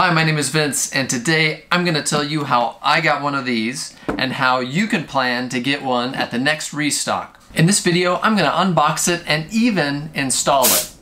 Hi, my name is Vince, and today I'm going to tell you how I got one of these and how you can plan to get one at the next restock. In this video, I'm going to unbox it and even install it.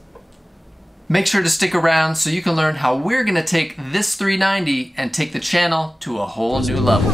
Make sure to stick around so you can learn how we're going to take this 3090 and take the channel to a whole new level.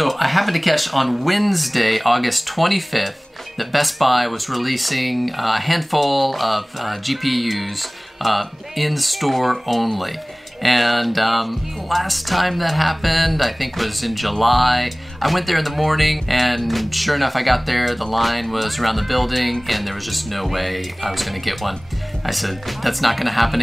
So I happened to catch on Wednesday, August 25th, that Best Buy was releasing a handful of uh, GPUs uh, in store only. And um, last time that happened, I think was in July. I went there in the morning and sure enough, I got there, the line was around the building and there was just no way I was gonna get one. I said, that's not gonna happen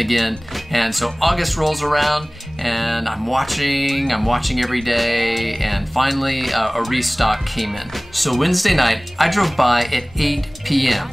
again. And so August rolls around and I'm watching, I'm watching every day and finally uh, a restock came in. So Wednesday night, I drove by at 8 p.m.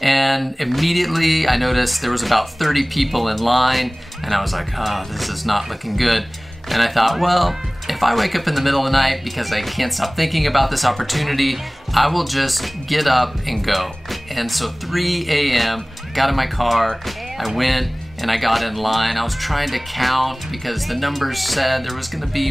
And immediately I noticed there was about 30 people in line and I was like, oh, this is not looking good. And I thought, well, if I wake up in the middle of the night because I can't stop thinking about this opportunity, I will just get up and go. And so 3 a.m., got in my car, I went and I got in line. I was trying to count because the numbers said there was gonna be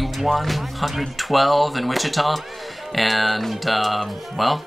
112 in Wichita. And um, well,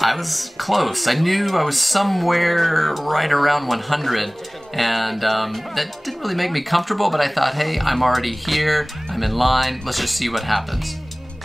I was close. I knew I was somewhere right around 100 and um, that didn't really make me comfortable, but I thought, hey, I'm already here, I'm in line, let's just see what happens.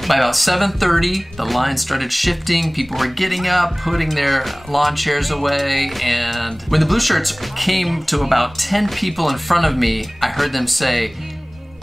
By about 7.30, the line started shifting, people were getting up, putting their lawn chairs away, and when the blue shirts came to about 10 people in front of me, I heard them say,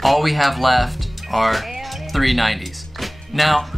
all we have left are 3090s. Now,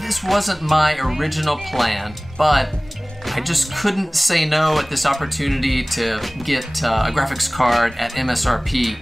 this wasn't my original plan, but I just couldn't say no at this opportunity to get uh, a graphics card at MSRP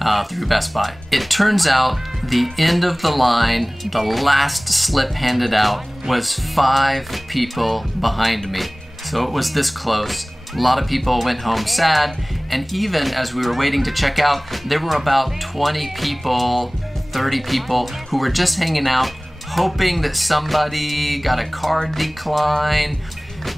uh, through Best Buy. It turns out the end of the line, the last slip handed out, was five people behind me. So it was this close. A lot of people went home sad, and even as we were waiting to check out, there were about 20 people, 30 people who were just hanging out hoping that somebody got a card decline.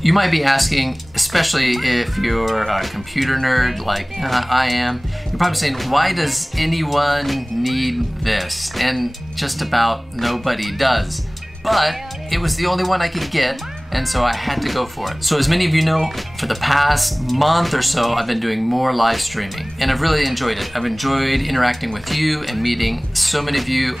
You might be asking, especially if you're a computer nerd like uh, I am, you're probably saying, why does anyone need this? And just about nobody does. But it was the only one I could get, and so I had to go for it. So as many of you know, for the past month or so, I've been doing more live streaming, and I've really enjoyed it. I've enjoyed interacting with you and meeting so many of you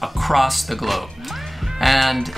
across the globe. And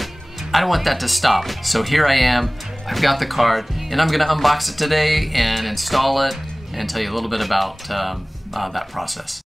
I don't want that to stop. So here I am, I've got the card, and I'm gonna unbox it today and install it and tell you a little bit about um, uh, that process.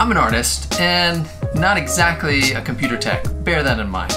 I'm an artist and not exactly a computer tech, bear that in mind.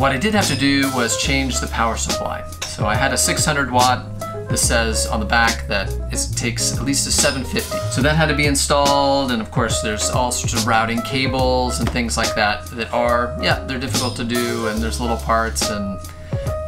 What I did have to do was change the power supply. So I had a 600 watt this says on the back that it takes at least a 750. So that had to be installed and of course there's all sorts of routing cables and things like that that are, yeah, they're difficult to do and there's little parts and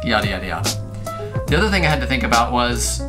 yada yada yada. The other thing I had to think about was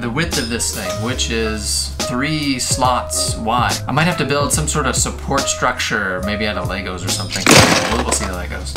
the width of this thing, which is three slots wide. I might have to build some sort of support structure, maybe out of Legos or something. We'll, we'll see the Legos.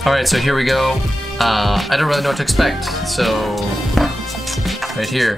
All right, so here we go. Uh, I don't really know what to expect. So right here,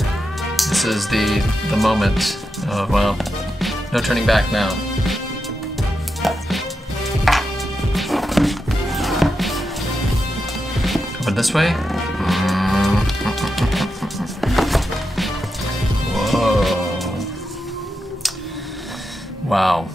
this is the the moment. Oh well, no turning back now. Open this way. Whoa. Wow.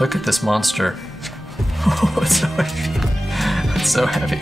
Look at this monster. Oh, it's so so heavy.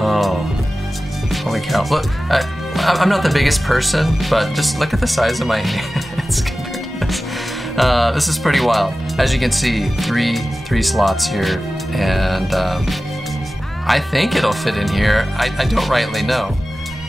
Oh, holy cow. Look, I, I'm not the biggest person, but just look at the size of my hands compared to this. Uh, this is pretty wild. As you can see, three, three slots here, and um, I think it'll fit in here. I, I don't rightly know.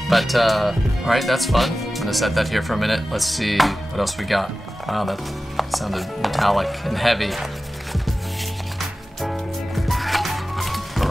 But, uh, all right, that's fun. I'm gonna set that here for a minute. Let's see what else we got. Wow, that sounded metallic and heavy.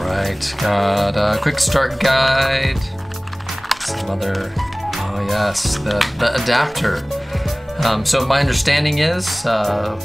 Alright, got a quick start guide. some other, oh yes, the, the adapter. Um, so my understanding is uh,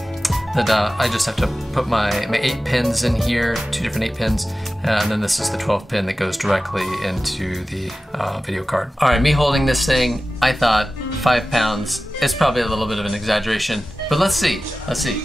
that uh, I just have to put my, my eight pins in here, two different eight pins, and then this is the 12 pin that goes directly into the uh, video card. All right, me holding this thing, I thought five pounds. It's probably a little bit of an exaggeration, but let's see, let's see.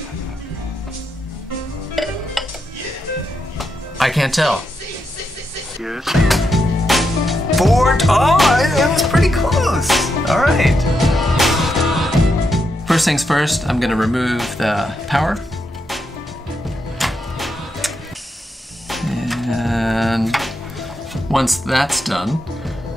I can't tell. Yes. Four, oh, that was pretty close. All right. First things first, I'm gonna remove the power. And once that's done,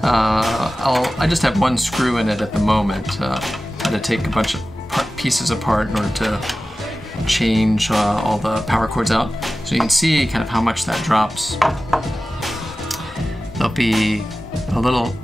uh, I'll, I just have one screw in it at the moment. Uh, I had to take a bunch of pieces apart in order to change uh, all the power cords out. So you can see kind of how much that drops. There'll be a little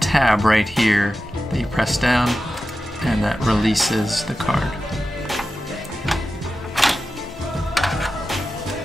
tab right here that you press down and that releases the card.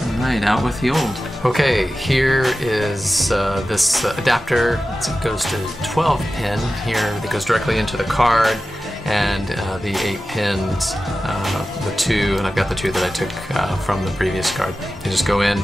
All right, out with the old. Okay, here is uh, this uh, adapter. It goes to 12 pin here that goes directly into the card and uh, the eight pins, uh, the two, and I've got the two that I took uh, from the previous card. They just go in,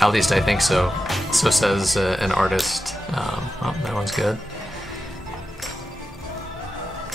at least I think so. So says uh, an artist. Um, oh, that one's good.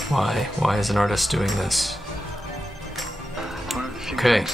Why? Why is an artist doing this? Okay.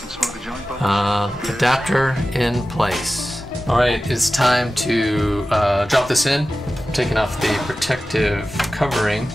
Uh, adapter in place. All right, it's time to uh, drop this in. I'm taking off the protective covering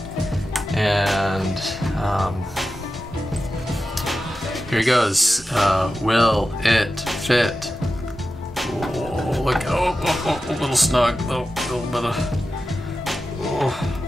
and um, here he goes. Uh, will it fit? Oh, look, oh, oh, oh, a little snug, little, little bit of, oh.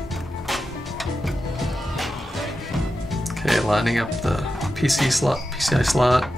Okay, lining up the PC slot, PCI slot,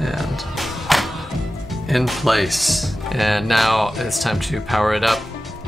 and in place. And now it's time to power it up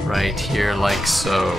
right here like so.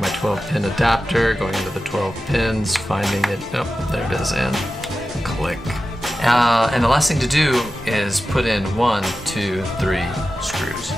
My 12 pin adapter going into the 12 pins, finding it, oh, there it is, and click. Uh, and the last thing to do is put in one, two, three screws.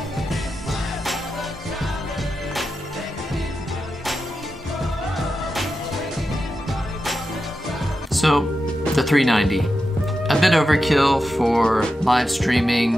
So, the 3090. A bit overkill for live streaming.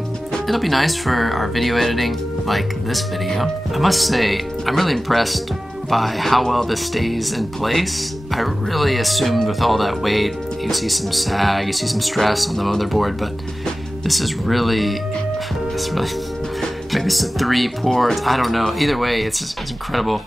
It'll be nice for our video editing, like this video. I must say, I'm really impressed by how well this stays in place. I really assumed with all that weight, you see some sag, you see some stress on the motherboard, but this is really, it's really, maybe it's a three ports, I don't know. Either way, it's, just, it's incredible.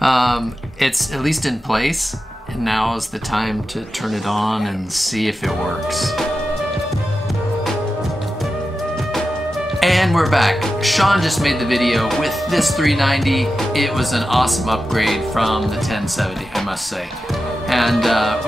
Um, it's at least in place and now is the time to turn it on and see if it works. And we're back. Sean just made the video with this 3090. It was an awesome upgrade from the 1070, I must say. And, uh,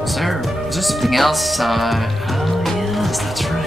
was there, was there something else? Uh, oh yes, that's right.